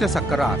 พุทธศักราช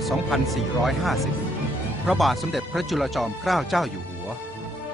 2450 พระบาทสมเด็จพระจุลจอมเกล้าเจ้าอยู่หัว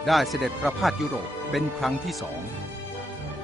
ได้เสด็จประพาสยุโรปเป็นครั้งที่สอง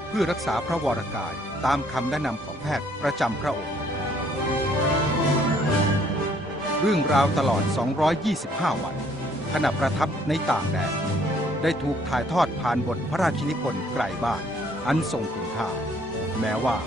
เพื่อรักษาพระวรกายตามคำแนะนำของแพทย์ประจำพระองค์ เรื่องราวตลอด 225 วันขณะประทับในต่างแดนได้ถูกถ่ายทอดผ่านบทพระราชนิพนธ์ไกลบ้านอันทรงคุณค่า แม้ว่า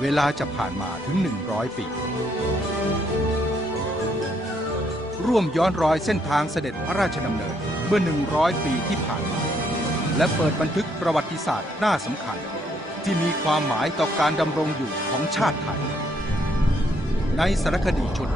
เวลาจะผ่านมาถึง 100 ปี ร่วมย้อนรอยเส้นทางเสด็จพระราชดำเนินเมื่อ 100 ปีที่ผ่านมา และเปิดบันทึกประวัติศาสตร์หน้าสำคัญ ที่มีความหมายต่อการดำรงอยู่ของชาติไทย ในสารคดีชุด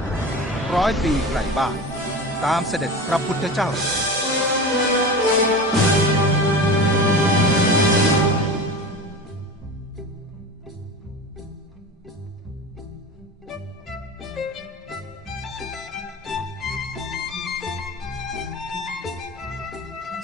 ร้อยปีไกลบ้าน ตามเสด็จพระพุทธเจ้า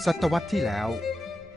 ศตวรรษที่แล้ว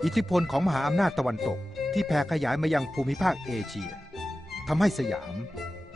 อิทธิพลของมหาอำนาจตะวันตกที่แผ่ขยายมายังภูมิภาคเอเชียทำให้สยาม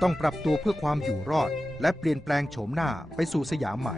ต้องปรับตัวเพื่อความอยู่รอด และเปลี่ยนแปลงโฉมหน้าไปสู่สยามใหม่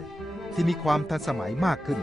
ที่มีความทันสมัยมากขึ้น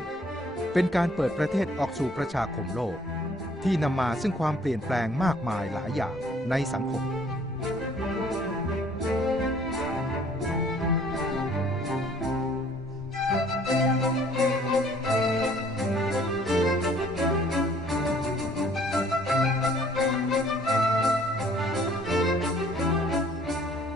เป็นการเปิดประเทศออกสู่ประชาคมโลก ที่นำมาซึ่งความเปลี่ยนแปลงมากมายหลายอย่างในสังคม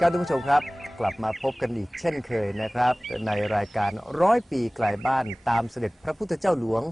ครับท่านผู้ชมครับ กลับมาพบกันอีกเช่นเคยนะครับ ในรายการร้อยปีไกลบ้านตามเสด็จพระพุทธเจ้าหลวง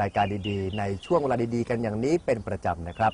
รายการดีๆ ในช่วงเวลาดีๆ กันอย่างนี้เป็นประจำนะครับ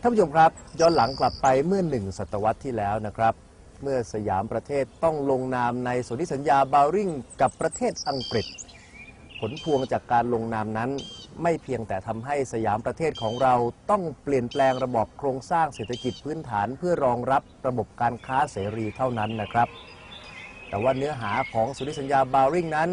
ท่านผู้ชมครับย้อนหลังกลับไปเมื่อหนึ่งศตวรรษที่แล้วนะครับ เมื่อสยามประเทศต้องลงนามในสนธิสัญญาบาวริงกับประเทศอังกฤษ ผลพวงจากการลงนามนั้น ไม่เพียงแต่ทำให้สยามประเทศของเราต้องเปลี่ยนแปลงระบบโครงสร้างเศรษฐกิจพื้นฐานเพื่อรองรับระบบการค้าเสรีเท่านั้นนะครับ แต่ว่าเนื้อหาของสนธิสัญญาบาวริงนั้น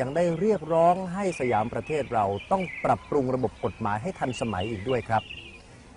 ยังได้เรียกร้องให้สยามประเทศเราต้องปรับปรุงระบบกฎหมายให้ทันสมัยอีกด้วยครับ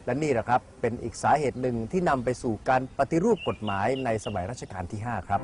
และนี่แหละครับเป็นอีกสาเหตุหนึ่งที่นำไปสู่การปฏิรูปกฎหมายในสมัยรัชกาลที่ 5 ครับ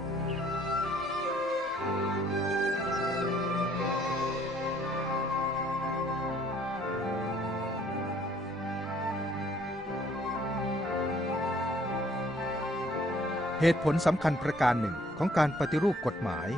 เหตุผลสำคัญประการหนึ่งของการปฏิรูปกฎหมาย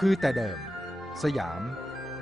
คือแต่เดิม สยาม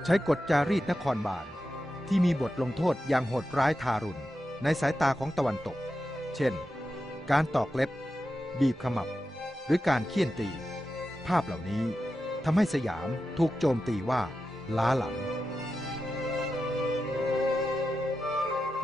ใช้กฎจารีตนครบาล ที่มีบทลงโทษอย่างโหดร้ายทารุณ ในสายตาของตะวันตก เช่น การตอกเล็บ บีบขมับ หรือการเคี่ยนตี ภาพเหล่านี้ทำให้สยามถูกโจมตีว่า ล้าหลัง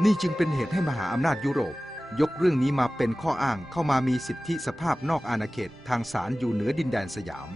นี่จึงเป็นเหตุให้มหาอำนาจยุโรป ยกเรื่องนี้มาเป็นข้ออ้างเข้ามามีสิทธิสภาพนอกอาณาเขตทางศาลอยู่เหนือดินแดนสยาม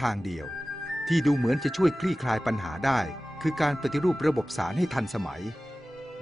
ทางเดียวที่ดูเหมือนจะช่วยคลี่คลายปัญหาได้ คือการปฏิรูประบบศาลให้ทันสมัย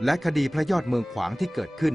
และคดีพระยอดเมืองขวางที่เกิดขึ้น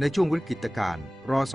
ในช่วงวิกฤตการณ์รศ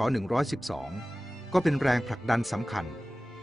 112 ก็เป็นแรงผลักดันสำคัญ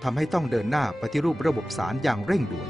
ทำให้ต้องเดินหน้าปฏิรูประบบศาลอย่างเร่งด่วน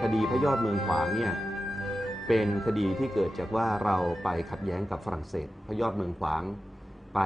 คดีพระยอดเมืองขวางเนี่ย เป็นคดีที่เกิดจากว่าเราไปขัดแย้งกับฝรั่งเศสพระยอดเมืองขวางไป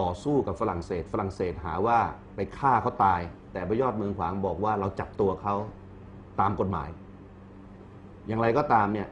ต่อสู้กับฝรั่งเศส ฝรั่งเศสหาว่าไปฆ่าเขาตาย แต่พระยอดเมืองขวางบอกว่าเราจับตัวเขาตามกฎหมาย อย่างไรก็ตามเนี่ย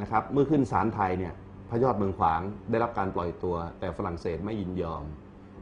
นะครับเมื่อขึ้นศาลไทยเนี่ยพระยอดเมืองขวางได้รับการปล่อยตัว แต่ฝรั่งเศสไม่ยินยอม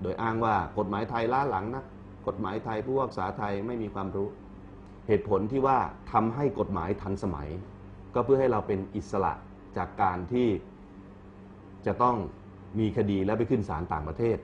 โดยอ้างว่ากฎหมายไทยล้าหลังนะกฎหมายไทยผู้พิพากษาไทยไม่มีความรู้ เหตุผลที่ว่าทำให้กฎหมายทันสมัย ก็เพื่อให้เราเป็นอิสระจากการที่จะต้องมีคดีแล้วไปขึ้นศาลต่างประเทศ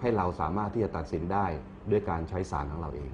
ให้เราสามารถที่จะตัดสินได้ด้วยการใช้ศาลของเราเอง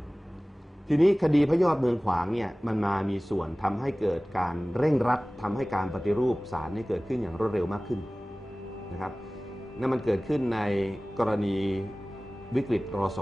ทีนี้คดีพระยอดเมืองขวางเนี่ยมันมามีส่วนทำให้เกิดการเร่งรัดทำให้การปฏิรูปศาลนี่เกิดขึ้นอย่างรวดเร็วมากขึ้นนะครับนั่นมันเกิดขึ้นในกรณีวิกฤตรศ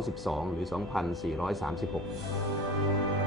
112 หรือ 2436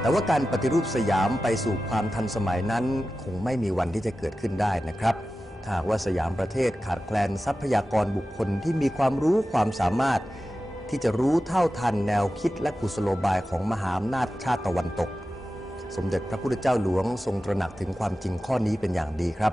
แต่ว่าการปฏิรูปสยามไปสู่ความทันสมัยนั้น คงไม่มีวันที่จะเกิดขึ้นได้นะครับถ้าหากว่าสยามประเทศขาดแคลนทรัพยากรบุคคลที่มีความรู้ความสามารถ ที่จะรู้เท่าทันแนวคิดและกุศโลบายของมหาอำนาจชาติตะวันตก สมเด็จพระพุทธเจ้าหลวงทรงตระหนักถึงความจริงข้อนี้เป็นอย่างดีครับ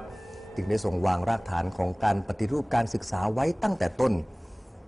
จึงได้ทรงวางรากฐานของการปฏิรูปการศึกษาไว้ตั้งแต่ต้น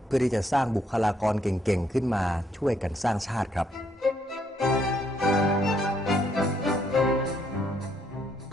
เพื่อที่จะสร้างบุคลากรเก่งๆขึ้นมาช่วยกันสร้างชาติครับ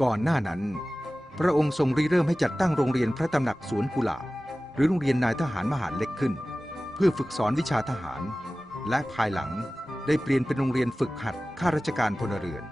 ก่อนหน้านั้น พระองค์ทรงริเริ่มให้จัดตั้งโรงเรียนพระตำหนักสวนกุหลาบหรือโรงเรียนนายทหารมหาเล็กขึ้น เพื่อฝึกสอนวิชาทหาร และภายหลังได้เปลี่ยนเป็นโรงเรียนฝึกหัดข้าราชการพลเรือน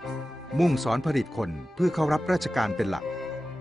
มุ่งสอนผลิตคนเพื่อเข้ารับราชการเป็นหลัก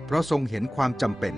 เพราะทรงเห็นความจำเป็น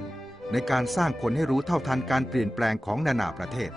ในการสร้างคนให้รู้เท่าทันการเปลี่ยนแปลงของนานาประเทศ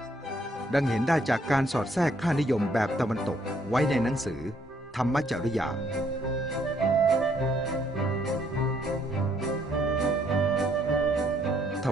ดังเห็นได้จากการสอดแทรกค่านิยมแบบตะวันตกไว้ในหนังสือ ธรรมจริยา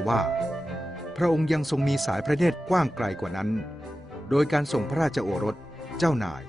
ว่า พระองค์ยังทรงมีสายพระเนตรกว้างไกลกว่านั้น โดยการส่งพระราชโอรสเจ้านาย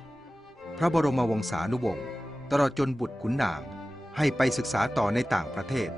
พระบรมวงศานุวงศ์ตลอดจนบุตรขุนนางให้ไปศึกษาต่อในต่างประเทศ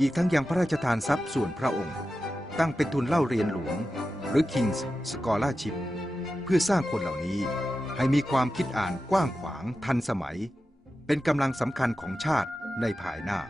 อีกทั้งยังพระราชทานทรัพย์ส่วนพระองค์ ตั้งเป็นทุนเล่าเรียนหลวง หรือ King's Scholarship เพื่อสร้างคนเหล่านี้ให้มีความคิดอ่านกว้างขวางทันสมัย เป็นกำลังสำคัญของชาติในภายหน้า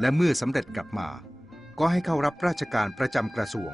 และเมื่อสำเร็จกลับมา ก็ให้เข้ารับราชการประจำกระทรวง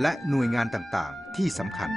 และหน่วยงานต่างๆ ที่สำคัญ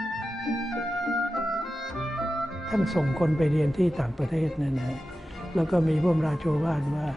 ท่านส่งคนไปเรียนที่ต่างประเทศนั่นนะแล้วก็มีพระบรมราโชวาทว่า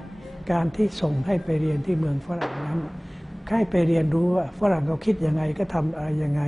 การที่ส่งให้ไปเรียนที่เมืองฝรั่งนั้นให้ไปเรียนรู้ว่าฝรั่งเขาคิดยังไงก็ทำอะไรยังไง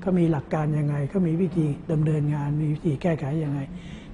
เขามีหลักการยังไงเขามีวิธีดำเนินงาน มีวิธีแก้ไขยังไง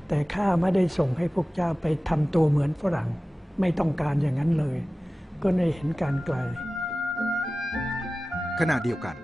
แต่ข้าไม่ได้ส่งให้พวกเจ้าไปทำตัวเหมือนฝรั่ง ไม่ต้องการอย่างนั้นเลย ก็ได้เห็นการไกล ขณะเดียวกัน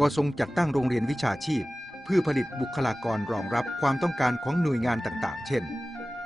ก็ทรงจัดตั้งโรงเรียนวิชาชีพ เพื่อผลิตบุคลากรรองรับความต้องการของหน่วยงานต่างๆ เช่น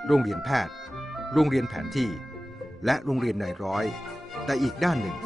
โรงเรียนแพทย์ โรงเรียนแผนที่ และโรงเรียนนายร้อย แต่อีกด้านหนึ่ง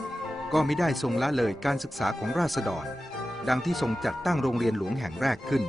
ก็ไม่ได้ทรงละเลยการศึกษาของราษฎร ดังที่ทรงจัดตั้งโรงเรียนหลวงแห่งแรกขึ้น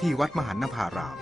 ที่วัดมหันนภาราม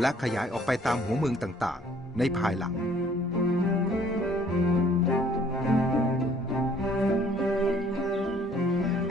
และขยายออกไปตามหัวเมืองต่างๆ ในภายหลัง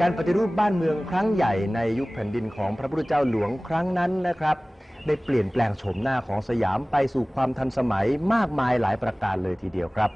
การปฏิรูปบ้านเมืองครั้งใหญ่ในยุคแผ่นดินของพระพุทธเจ้าหลวงครั้งนั้นนะครับ ได้เปลี่ยนแปลงโฉมหน้าของสยามไปสู่ความทันสมัยมากมายหลายประการเลยทีเดียวครับ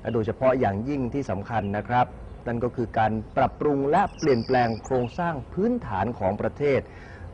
และโดยเฉพาะอย่างยิ่งที่สำคัญนะครับ นั่นก็คือการปรับปรุงและเปลี่ยนแปลงโครงสร้างพื้นฐานของประเทศ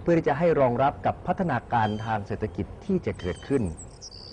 เพื่อที่จะให้รองรับกับพัฒนาการทางเศรษฐกิจที่จะเกิดขึ้น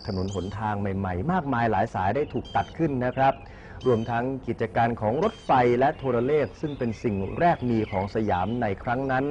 ถนนหนทางใหม่ ๆ มากมายหลายสายได้ถูกตัดขึ้นนะครับ รวมทั้งกิจการของรถไฟและโทรเลข ซึ่งเป็นสิ่งแรกมีของสยามในครั้งนั้น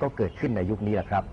ก็เกิดขึ้นในยุคนี้แหละครับ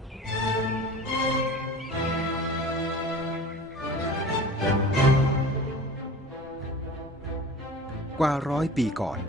กว่าร้อยปีก่อน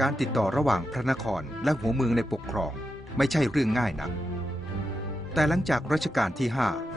การติดต่อระหว่างพระนครและหัวเมืองในปกครองไม่ใช่เรื่องง่ายนัก แต่หลังจากรัชกาลที่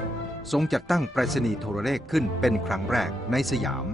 5 ทรงจัดตั้งไปรษณีย์โทรเลขขึ้นเป็นครั้งแรกในสยาม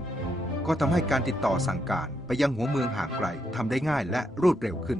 ก็ทำให้การติดต่อสั่งการไปยังหัวเมืองห่างไกลทำได้ง่ายและรวดเร็วขึ้น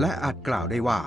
และอาจกล่าวได้ว่า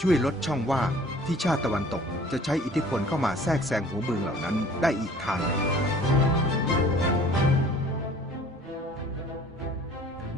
ช่วยลดช่องว่างที่ชาติตะวันตกจะใช้อิทธิพลเข้ามาแทรกแซงหัวเมืองเหล่านั้นได้อีกทางหนึ่ง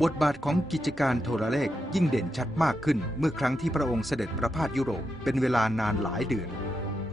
บทบาทของกิจการโทรเลขยิ่งเด่นชัดมากขึ้นเมื่อครั้งที่พระองค์เสด็จประพาสยุโรปเป็นเวลานานหลายเดือน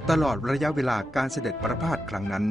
ตลอดระยะเวลาการเสด็จประพาสครั้งนั้น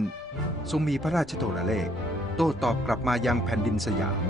ทรงมีพระราชโทรเลข โต้ตอบกลับมายังแผ่นดินสยาม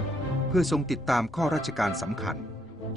เพื่อทรงติดตามข้อราชการสำคัญ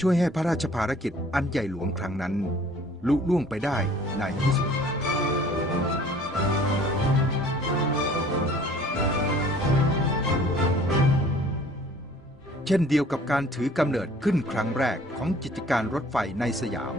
ช่วยให้พระราชภารกิจอันใหญ่หลวงครั้งนั้น ลุล่วงไปได้ในที่สุดเช่นเดียวกับการถือกำเนิดขึ้นครั้งแรกของกิจการรถไฟในสยาม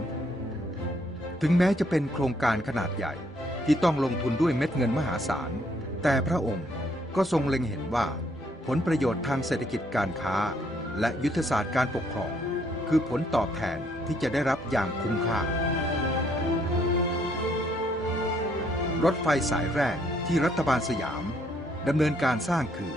ถึงแม้จะเป็นโครงการขนาดใหญ่ที่ต้องลงทุนด้วยเม็ดเงินมหาศาล แต่พระองค์ ก็ทรงเล็งเห็นว่า ผลประโยชน์ทางเศรษฐกิจการค้า และยุทธศาสตร์การปกครอง คือผลตอบแทนที่จะได้รับอย่างคุ้มค่า รถไฟสายแรกที่รัฐบาลสยามดำเนินการสร้างคือ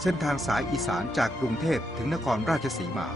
เส้นทางสายอีสานจากกรุงเทพถึงนครราชสีมา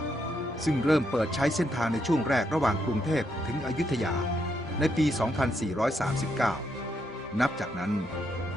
ซึ่งเริ่มเปิดใช้เส้นทางในช่วงแรกระหว่างกรุงเทพถึงอยุธยาในปี 2439 นับจากนั้น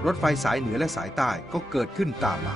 รถไฟสายเหนือและสายใต้ก็เกิดขึ้นตามมา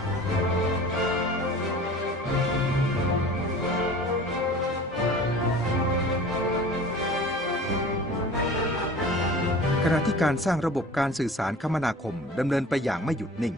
ขณะที่การสร้างระบบการสื่อสารคมนาคมดำเนินไปอย่างไม่หยุดนิ่ง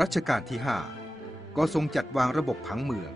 รัชกาลที่ 5 ก็ทรงจัดวางระบบผังเมือง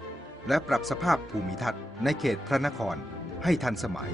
และปรับสภาพภูมิทัศน์ในเขตพระนครให้ทันสมัย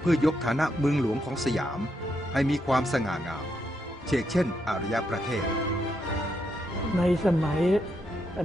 เพื่อยกฐานะเมืองหลวงของสยาม ให้มีความสง่างาม เชกเช่นอารยประเทศ ในสมัย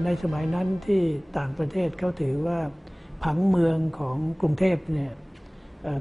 ในสมัยนั้นที่ต่างประเทศเขาถือว่าผังเมืองของกรุงเทพเนี่ย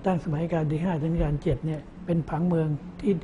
ตั้งสมัยการที่5ถึงการ7เนี่ยเป็นผังเมืองที่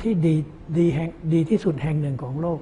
ที่ดีดีแห่งดีที่สุดแห่งหนึ่งของโลก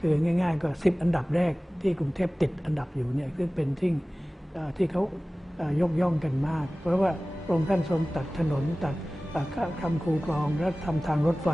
คือง่าย ๆ ก็ 10 อันดับแรกที่กรุงเทพติดอันดับอยู่เนี่ยซึ่งเป็นที่ที่เขายกย่องกันมาก เพราะว่าพระองค์ท่านทรงตัดถนนตัดตัดคำคูคลองและทำทางรถไฟ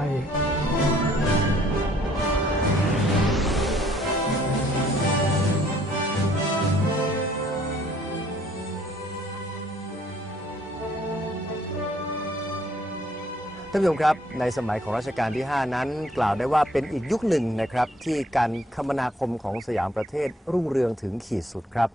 านผู้ชมครับในสมัยของรัชกาลที่ 5 นั้น กล่าวได้ว่าเป็นอีกยุคหนึ่งนะครับที่การคมนาคมของสยามประเทศรุ่งเรืองถึงขีดสุดครับ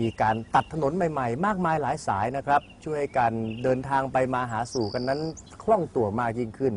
มีการตัดถนนใหม่ๆ มากมายหลายสายนะครับ ช่วยการเดินทางไปมาหาสู่กันนั้นคล่องตัวมากยิ่งขึ้น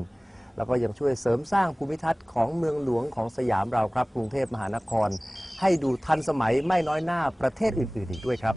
แล้วก็ยังช่วยเสริมสร้างภูมิทัศน์ของเมืองหลวงของสยามเราครับกรุงเทพมหานคร ให้ดูทันสมัยไม่น้อยหน้าประเทศอื่นๆอีกด้วยครับ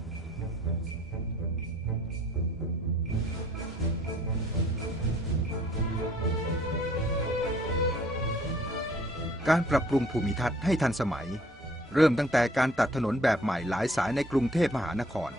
การปรับปรุงภูมิทัศน์ให้ทันสมัย เริ่มตั้งแต่การตัดถนนแบบใหม่หลายสายในกรุงเทพมหานคร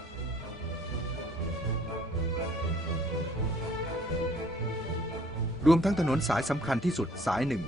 รวมทั้งถนนสายสำคัญที่สุดสายหนึ่ง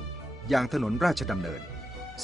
อย่างถนนราชดำเนิน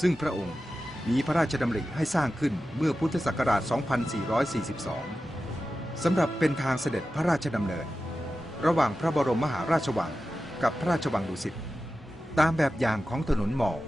ซึ่งพระองค์มีพระราชดำริให้สร้างขึ้นเมื่อพุทธศักราช 2442 สำหรับเป็นทางเสด็จพระราชดำเนิน ระหว่างพระบรมมหาราชวังกับพระราชวังดุสิตตามแบบอย่างของถนนหมอล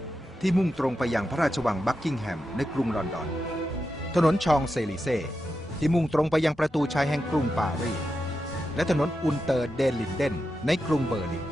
ที่มุ่งตรงไปยังพระราชวังบักกิงแฮมในกรุงลอนดอน ถนนชองเซลิเซที่มุ่งตรงไปยังประตูชัยแห่งกรุงปารีส และถนนอุนเตอร์เดนลินเดนในกรุงเบอร์ลิน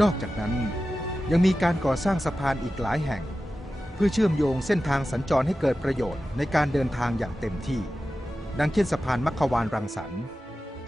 นอกจากนั้นยังมีการก่อสร้างสะพานอีกหลายแห่ง เพื่อเชื่อมโยงเส้นทางสัญจรให้เกิดประโยชน์ในการเดินทางอย่างเต็มที่ ดังเช่นสะพานมัคควานรังสรรค์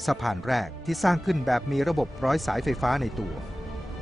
สะพานแรกที่สร้างขึ้นแบบมีระบบร้อยสายไฟฟ้าในตัว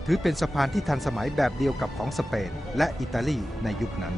ถือเป็นสะพานที่ทันสมัยแบบเดียวกับของสเปนและอิตาลีในยุคนั้น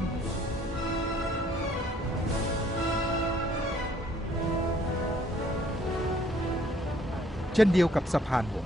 เช่นเดียวกับสะพานหก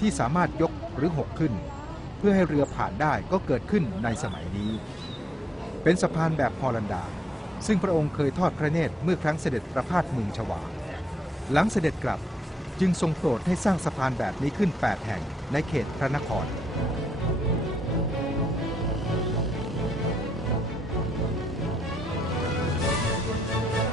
ที่สามารถยกหรือหกขึ้น เพื่อให้เรือผ่านได้ก็เกิดขึ้นในสมัยนี้ เป็นสะพานแบบฮอลันดา ซึ่งพระองค์เคยทอดพระเนตรเมื่อครั้งเสด็จประพาสเมืองชวาหลังเสด็จกลับ จึงทรงโปรดให้สร้างสะพานแบบนี้ขึ้น 8 แห่งในเขตพระนคร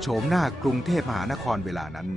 โฉมหน้ากรุงเทพมหานครเวลานั้น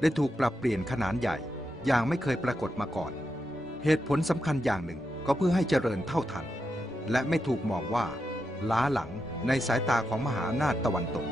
ได้ถูกปรับเปลี่ยนขนาดใหญ่ อย่างไม่เคยปรากฏมาก่อน เหตุผลสำคัญอย่างหนึ่งก็เพื่อให้เจริญเท่าทัน และไม่ถูกมองว่า ล้าหลัง ในสายตาของมหาอำนาจตะวันตก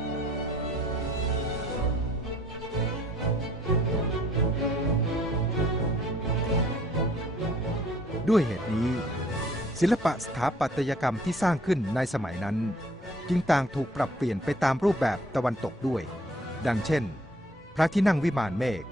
ด้วยเหตุนี้ ศิลปะสถาปัตยกรรมที่สร้างขึ้นในสมัยนั้น จึงต่างถูกปรับเปลี่ยนไปตามรูปแบบตะวันตกด้วย ดังเช่น พระที่นั่งวิมานเมฆ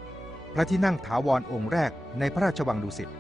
พระที่นั่งถาวรองค์แรกในพระราชวังดุสิต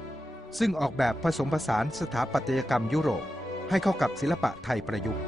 ซึ่งออกแบบผสมผสานสถาปัตยกรรมยุโรปให้เข้ากับศิลปะไทยประยุกต์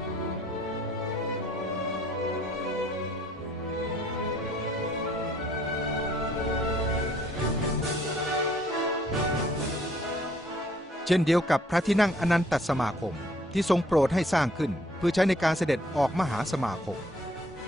เช่นเดียวกับพระที่นั่งอนันตสมาคมที่ทรงโปรดให้สร้างขึ้น เพื่อใช้ในการเสด็จออกมหาสมาคม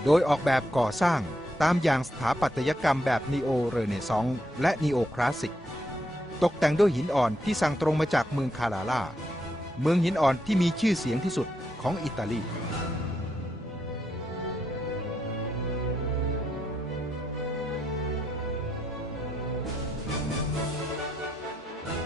โดยออกแบบก่อสร้างตามอย่างสถาปัตยกรรมแบบนีโอเรเนซองส์และนีโอคลาสสิก ตกแต่งด้วยหินอ่อนที่สั่งตรงมาจากเมืองคาราลาเมืองหินอ่อนที่มีชื่อเสียงที่สุดของอิตาลี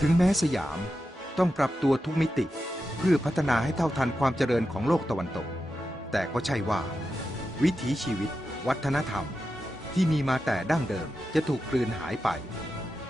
ถึงแม้สยาม ต้องปรับตัวทุกมิติ เพื่อพัฒนาให้เท่าทันความเจริญของโลกตะวันตก แต่ก็ใช่ว่า วิถีชีวิต วัฒนธรรม ที่มีมาแต่ดั้งเดิมจะถูกกลืนหายไป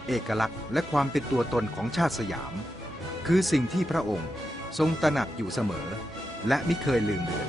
เอกลักษณ์และความเป็นตัวตนของชาติสยาม คือสิ่งที่พระองค์ทรงตระหนักอยู่เสมอ และไม่เคยลืมเลือน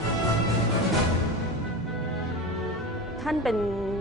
ท่านเป็น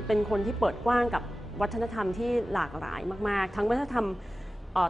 เป็นคนที่เปิดกว้างกับวัฒนธรรมที่หลากหลายมาก ๆ ทั้งวัฒนธรรม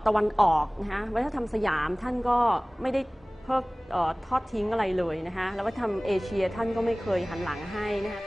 ตะวันออกนะคะวัฒนธรรมสยามท่านก็ไม่ได้เพิกเอ่อทอดทิ้งอะไรเลยนะคะแล้ววัฒนธรรมเอเชียท่านก็ไม่เคยหันหลังให้นะคะ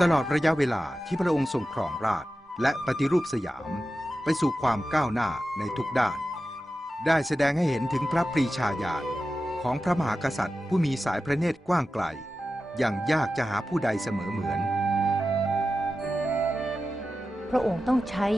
ตลอดระยะเวลาที่พระองค์ทรงครองราชและปฏิรูปสยาม ไปสู่ความก้าวหน้าในทุกด้าน ได้แสดงให้เห็นถึงพระปรีชาญาณของพระมหากษัตริย์ผู้มีสายพระเนตรกว้างไกล อย่างยากจะหาผู้ใดเสมอเหมือน พระองค์ต้องใช้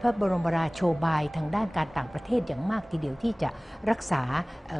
พระบรมราโชบายทางด้านการต่างประเทศอย่างมากทีเดียวที่จะรักษาเอ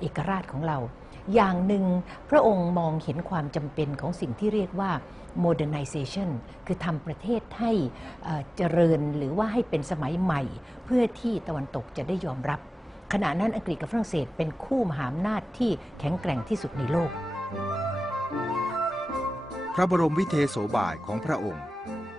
เอกราชของเรา อย่างหนึ่งพระองค์มองเห็นความจำเป็นของสิ่งที่เรียกว่า modernization คือทำประเทศให้เอ่อเจริญหรือว่าให้เป็นสมัยใหม่ เพื่อที่ตะวันตกจะได้ยอมรับ ขณะนั้นอังกฤษกับฝรั่งเศสเป็นคู่มหาอำนาจที่แข็งแกร่งที่สุดในโลก พระบรมวิเทโสบายของพระองค์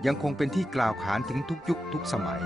ยังคงเป็นที่กล่าวขานถึงทุกยุคทุกสมัย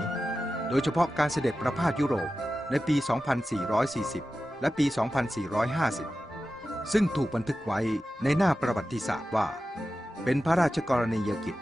โดยเฉพาะการเสด็จประพาสยุโรปในปี 2440 และปี 2450 ซึ่งถูกบันทึกไว้ในหน้าประวัติศาสตร์ว่า เป็นพระราชกรณียกิจ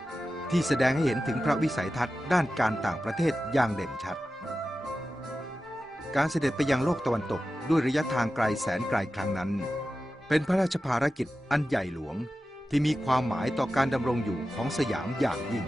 ที่แสดงให้เห็นถึงพระวิสัยทัศน์ด้านการต่างประเทศอย่างเด่นชัด การเสด็จไปยังโลกตะวันตกด้วยระยะทางไกลแสนไกลครั้งนั้น เป็นพระราชภารกิจอันใหญ่หลวง ที่มีความหมายต่อการดำรงอยู่ของสยามอย่างยิ่ง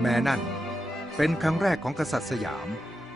แม้นั่นเป็นครั้งแรกของกษัตริย์สยาม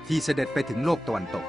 ที่เสด็จไปถึงโลกตะวันตก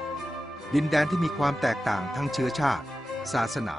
ดินแดนที่มีความแตกต่างทั้งเชื้อชาติ ศาสนา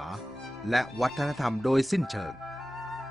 และวัฒนธรรมโดยสิ้นเชิง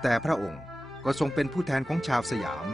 แต่พระองค์ก็ทรงเป็นผู้แทนของชาวสยาม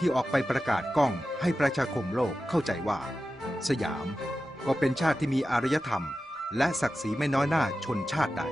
ที่ออกไปประกาศกล้องให้ประชาคมโลกเข้าใจว่า สยามก็เป็นชาติที่มีอารยธรรม และศักดิ์ศรีไม่น้อยหน้าชนชาติใด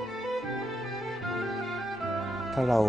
ถ้าเรา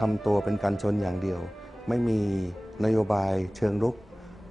ทำตัวเป็นการชนอย่างเดียว ไม่มีนโยบายเชิงรุก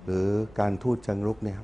หรือการทูตเชิงรุกเนี่ย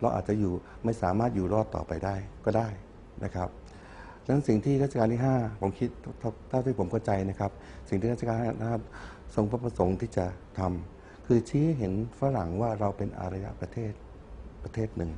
เราอาจจะอยู่ไม่สามารถอยู่รอดต่อไปได้ก็ได้นะครับดังนั้นสิ่งที่รัชกาลที่ 5 ผมคิดเท่าที่ผมเข้าใจนะครับ สิ่งที่รัชกาลที่ห้าทรงพระประสงค์ที่จะทำ คือชี้เห็นฝรั่งว่าเราเป็นอารยประเทศประเทศหนึ่ง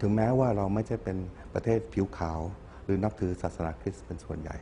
ถึงแม้ว่าเราไม่ใช่เป็นประเทศผิวขาว หรือนับถือศาสนาคริสต์เป็นส่วนใหญ่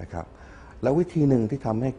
นะครับ แล้ววิธีหนึ่งที่ทำให้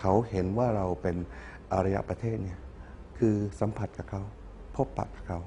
เขาเห็นว่าเราเป็นอารยประเทศเนี่ยคือสัมผัสกับเขา พบปะกับเขา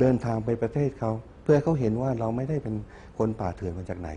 เดินทางไปประเทศเขาเพื่อเขาเห็นว่าเราไม่ได้เป็นคนป่าเถื่อนมาจากไหน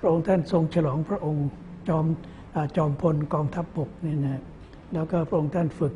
พระองค์ท่านทรงฉลองพระองค์จอมอจอมพลกองทัพบกเนี่ยนะแล้วก็พระองค์ท่านฝึก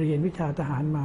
เรียนวิชาทหารมา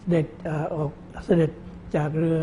เสด็จอออกเสด็จจากเรือ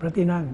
พระที่นั่ง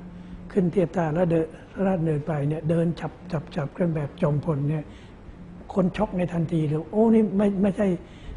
ขึ้นเทียบท่าแล้วเดินราดเดินไปเนี่ยเดินฉับฉับฉับเครื่องแบบจอมพลเนี่ยคนช็อกในทันทีเลยโอ้นี่ไม่ไม่ใช่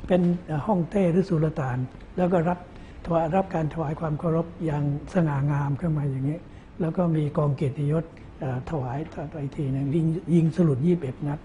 เป็นห้องเต้หรือสุลต่าน แล้วก็รับถวายรับการถวายความเคารพอย่างสง่างามขึ้นมาอย่างนี้ แล้วก็มีกองเกียรติยศถวายต่อไปทีนึงยิงยิงสลุดยี่บเอ็ดนัด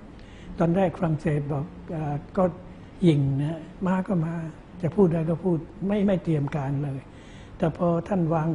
ตอนแรกฝรั่งเศสบอกอก็ยิงนะมาก็มา จะพูดอะไรก็พูดไม่ไม่เตรียมการเลย แต่พอท่านวาง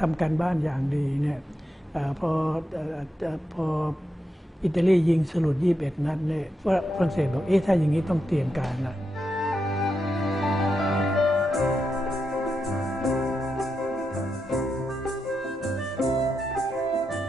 ทำการบ้านอย่างดีเนี่ยอพอพออิตาลียิงสลุดยี่บเอ็ดนัดเนี่ยฝรั่งเศสบอกเอ๊ะถ้าอย่างนี้ต้องเตรียมการละ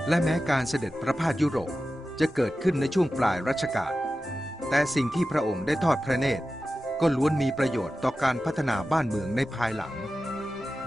และแม้การเสด็จประพาสยุโรปจะเกิดขึ้นในช่วงปลายรัชกาล แต่สิ่งที่พระองค์ได้ทอดพระเนตร ก็ล้วนมีประโยชน์ต่อการพัฒนาบ้านเมืองในภายหลัง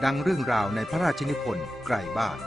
ดังเรื่องราวในพระราชนิพนธ์ไกลบ้าน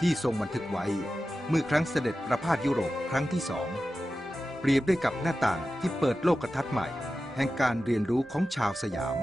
ที่ทรงบันทึกไว้เมื่อครั้งเสด็จประพาสยุโรปครั้งที่สองเปรียบด้วยกับหน้าต่างที่เปิดโลกทัศน์ใหม่ แห่งการเรียนรู้ของชาวสยาม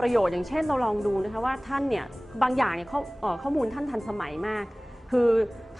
ประโยชน์อย่างเช่นเราลองดูนะคะว่าท่านเนี่ยบางอย่างเนี่ยข้อเอ่อข้อมูลท่านทันสมัยมากคือ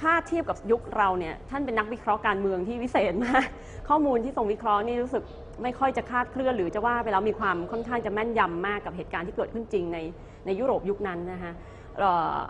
ถ้าเทียบกับยุคเราเนี่ยท่านเป็นนักวิเคราะห์การเมืองที่วิเศษมากข้อมูลที่ทรงวิเคราะห์นี่รู้สึก ไม่ค่อยจะคาดเคลื่อนหรือจะว่าไปแล้วมีความค่อนข้างจะแม่นยำมากกับเหตุการณ์ที่เกิดขึ้นจริงในในยุโรปยุคนั้นนะคะ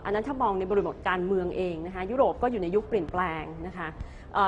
อันนั้นถ้ามองในบริบทการเมืองเองนะคะยุโรปก็อยู่ในยุคเปลี่ยนแปลงนะคะ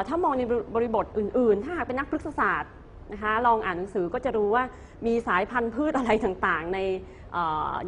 ถ้ามองในบริบทอื่น ๆ ถ้าหากเป็นนักพฤกษศาสตร์นะคะลองอ่านหนังสือก็จะรู้ว่ามีสายพันธุ์พืชอะไรต่างๆ ใน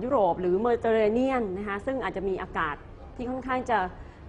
ยุโรปหรือเมดิเตอร์เรเนียนนะคะซึ่งอาจจะมีอากาศที่ค่อนข้างจะ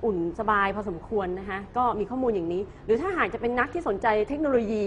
อุ่นสบายพอสมควรนะคะก็มีข้อมูลอย่างนี้ หรือถ้าหากจะเป็นนักที่สนใจเทคโนโลยี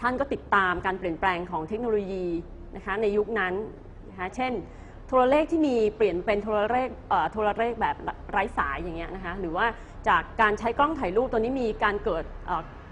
ท่านก็ติดตามการเปลี่ยนแปลงของเทคโนโลยีนะคะในยุคนั้นนะคะเช่น โทรเลขที่มีเปลี่ยนเป็นโทรเลขเอ่อโทรเลขแบบไร้สายอย่างเงี้ยนะคะหรือว่าจากการใช้กล้องถ่ายรูปตัวนี้มีการเกิด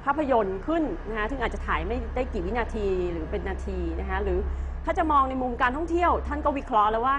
ภาพยนตร์ขึ้นนะคะซึ่งอาจจะถ่ายไม่ได้กี่วินาทีหรือเป็นนาทีนะคะหรือถ้าจะมองในมุมการท่องเที่ยว ท่านก็วิเคราะห์แล้วว่า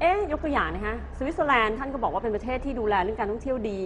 เอ๊ยกตัวอย่างนะคะสวิตเซอร์แลนด์ท่านก็บอกว่าเป็นประเทศที่ดูแลเรื่องการท่องเที่ยวดี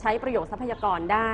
ใช้ประโยชน์ทรัพยากรได้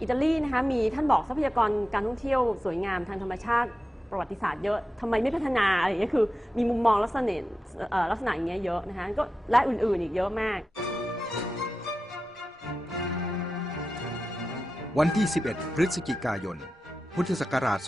อิตาลีนะคะมีท่านบอกทรัพยากรการท่องเที่ยวสวยงามทางธรรมชาติประวัติศาสตร์เยอะทำไมไม่พัฒนาอะไรอย่างเงี้ยคือมีมุมมองลักษณะเอ่อลักษณะอย่างเงี้ยเยอะนะคะก็และอื่นๆอีกเยอะมาก วันที่ 11 พฤศจิกายน พุทธศักราช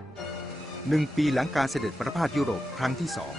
2451หนึ่งปีหลังการเสด็จประพาสยุโรปครั้งที่สอง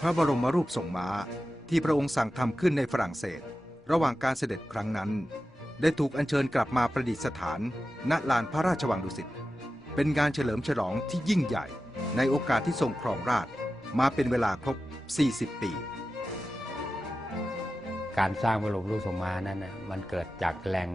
พระบรมรูปทรงม้าที่พระองค์สั่งทำขึ้นในฝรั่งเศส ระหว่างการเสด็จครั้งนั้น ได้ถูกอัญเชิญกลับมาประดิษฐาน ณลานพระราชวังดุสิต เป็นงานเฉลิมฉลองที่ยิ่งใหญ่ ในโอกาสที่ทรงครองราชมาเป็นเวลาครบ 40 ปี การสร้างพระบรมรูปทรงมานั้นนะมันเกิดจากแรง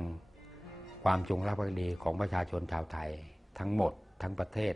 ความจงรักภักดีของประชาชนชาวไทย ทั้งหมดทั้งประเทศ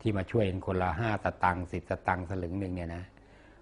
ที่มาช่วยกันคนละห้าตตังค์สิบตตังค์สลึงหนึ่งเนี่ยนะ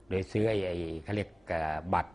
โดยซื้อไอ้ไอ้เขาเรียกบัตร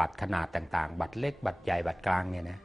บัตรขนาดต่างๆ บัตรเล็ก บัตรใหญ่บัตรกลางเนี่ยนะ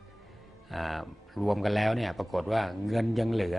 รวมกันแล้วเนี่ยปรากฏว่าเงินยังเหลือ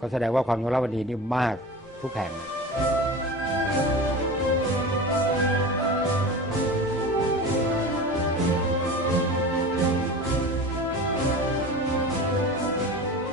ก็แสดงว่าความจงรักภักดีนี่มากทุกแห่ง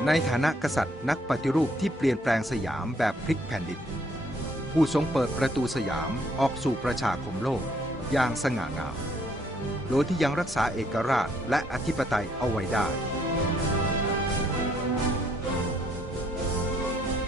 ในฐานะกษัตริย์นักปฏิรูปที่เปลี่ยนแปลงสยามแบบพลิกแผ่นดิน ผู้ทรงเปิดประตูสยามออกสู่ประชาคมโลก อย่างสง่างาม โดยที่ยังรักษาเอกราชและอธิปไตยเอาไว้ได้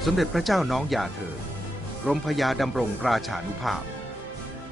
สมเด็จพระเจ้าน้องยาเธอรมพยาดำรงราชานุภาพ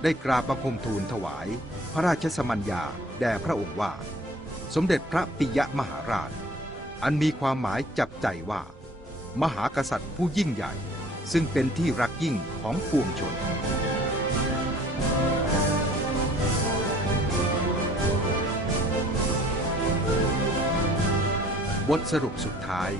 ได้กราบบังคมทูลถวาย พระราชสมัญญาแด่พระองค์ว่า สมเด็จพระปิยมหาราช อันมีความหมายจับใจว่า มหากษัตริย์ผู้ยิ่งใหญ่ ซึ่งเป็นที่รักยิ่งของปวงชน บทสรุปสุดท้าย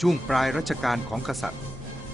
ช่วงปลายรัชกาลของกษัตริย์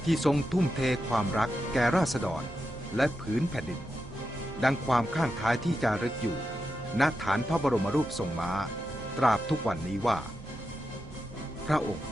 ที่ทรงทุ่มเทความรักแก่ราษฎรและผืนแผ่นดิน ดังความข้างท้ายที่จารึกอยู่ณฐานพระบรมรูปทรงม้า ตราบทุกวันนี้ว่า พระองค์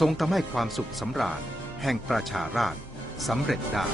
ทรงทำให้ความสุขสำราญแห่งประชาราษฎรสำเร็จได้